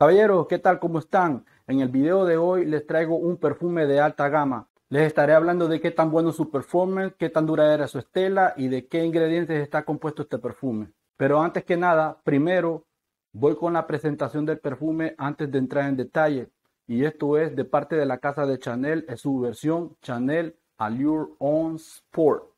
Caballeros, ¿qué tal? ¿Cómo están? En el video de hoy les traigo un perfume de alta gama. Les estaré hablando de qué tan bueno su performance, qué tan dura era su estela y de qué ingredientes está compuesto este perfume. Pero antes que nada, primero voy con la presentación del perfume antes de entrar en detalle. Y esto es de parte de la casa de Chanel, es su versión Chanel Allure On Sport.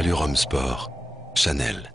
Sport, Chanel.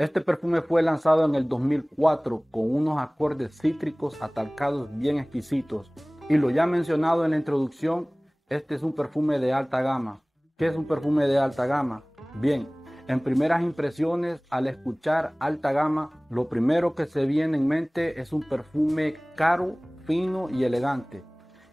Este perfume fue lanzado en el 2004 con unos acordes cítricos atalcados bien exquisitos. Y lo ya mencionado en la introducción, este es un perfume de alta gama. ¿Qué es un perfume de alta gama? Bien, en primeras impresiones, al escuchar alta gama, lo primero que se viene en mente es un perfume caro, fino y elegante.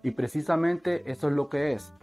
Y precisamente eso es lo que es.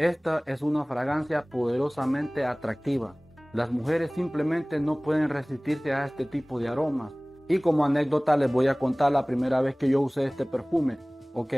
Esta es una fragancia poderosamente atractiva las mujeres simplemente no pueden resistirse a este tipo de aromas. Y como anécdota les voy a contar la primera vez que yo usé este perfume. Ok,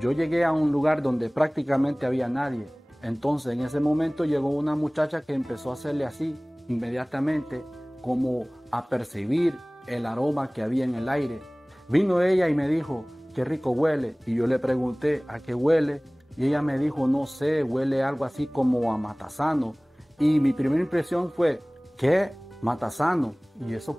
yo llegué a un lugar donde prácticamente había nadie. Entonces en ese momento llegó una muchacha que empezó a hacerle así inmediatamente como a percibir el aroma que había en el aire. Vino ella y me dijo, qué rico huele. Y yo le pregunté, ¿a qué huele? Y ella me dijo, no sé, huele algo así como a matasano y mi primera impresión fue, ¿qué? Matasano. ¿Y eso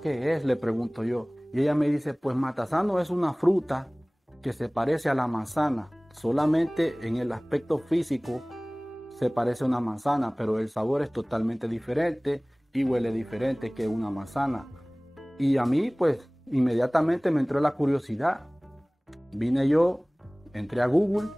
qué es? Le pregunto yo. Y ella me dice, pues matasano es una fruta que se parece a la manzana. Solamente en el aspecto físico se parece a una manzana, pero el sabor es totalmente diferente y huele diferente que una manzana. Y a mí, pues, inmediatamente me entró la curiosidad. Vine yo, entré a Google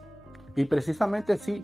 y precisamente sí,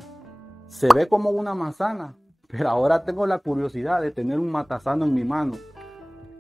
se ve como una manzana, pero ahora tengo la curiosidad de tener un matasano en mi mano.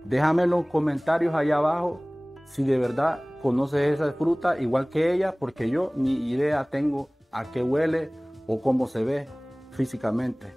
Déjame en los comentarios allá abajo si de verdad conoces esa fruta igual que ella, porque yo ni idea tengo a qué huele o cómo se ve físicamente.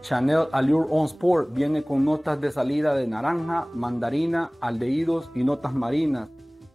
Chanel Allure On Sport viene con notas de salida de naranja, mandarina, aldehídos y notas marinas.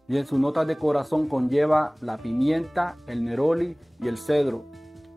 Y en sus notas de corazón conlleva la pimienta, el neroli y el cedro.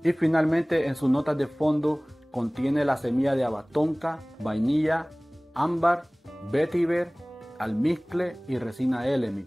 Y finalmente en sus notas de fondo Contiene la semilla de abatonca, vainilla, ámbar, vetiver, almizcle y resina elemi.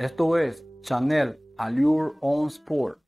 Esto es Chanel Allure On Sport.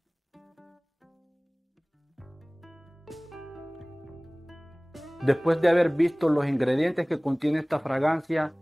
Después de haber visto los ingredientes que contiene esta fragancia,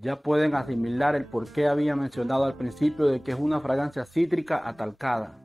ya pueden asimilar el por qué había mencionado al principio de que es una fragancia cítrica atalcada.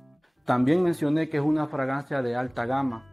También mencioné que es una fragancia de alta gama,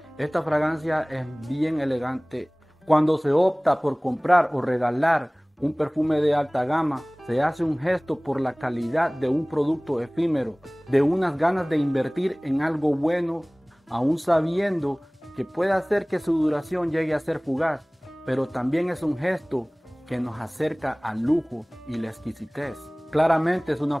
esta fragancia es bien elegante. Cuando se opta por comprar o regalar un perfume de alta gama, se hace un gesto por la calidad de un producto efímero, de unas ganas de invertir en algo bueno, aún sabiendo que puede hacer que su duración llegue a ser fugaz, pero también es un gesto que nos acerca al lujo y la exquisitez. Claramente es una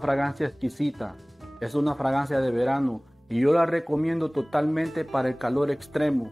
fragancia exquisita, es una fragancia de verano y yo la recomiendo totalmente para el calor extremo.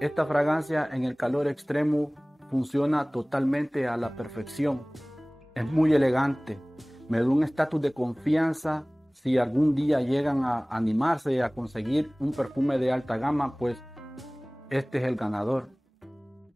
Esta fragancia en el calor extremo funciona totalmente a la perfección. Es muy elegante, me da un estatus de confianza. Si algún día llegan a animarse a conseguir un perfume de alta gama, pues este es el ganador.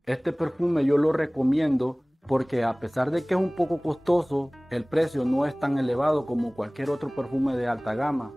Este perfume yo lo recomiendo porque a pesar de que es un poco costoso, el precio no es tan elevado como cualquier otro perfume de alta gama.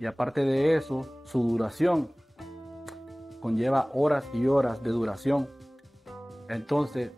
Y aparte de eso, su duración conlleva horas y horas de duración. Entonces,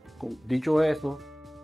dicho eso,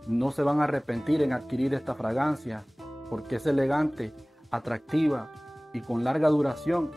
no se van a arrepentir en adquirir esta fragancia porque es elegante, atractiva y con larga duración.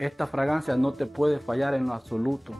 Esta fragancia no te puede fallar en lo absoluto.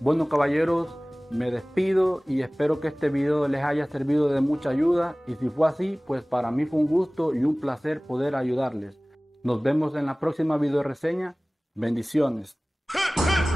Bueno caballeros, me despido y espero que este video les haya servido de mucha ayuda y si fue así, pues para mí fue un gusto y un placer poder ayudarles. Nos vemos en la próxima video reseña. Bendiciones.